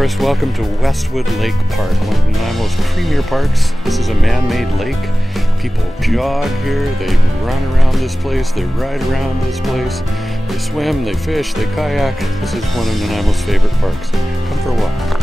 Forest. Welcome to Westwood Lake Park, one of Nanaimo's premier parks. This is a man-made lake. People jog here, they run around this place, they ride around this place, they swim, they fish, they kayak. This is one of Nanaimo's favorite parks. Come for a walk.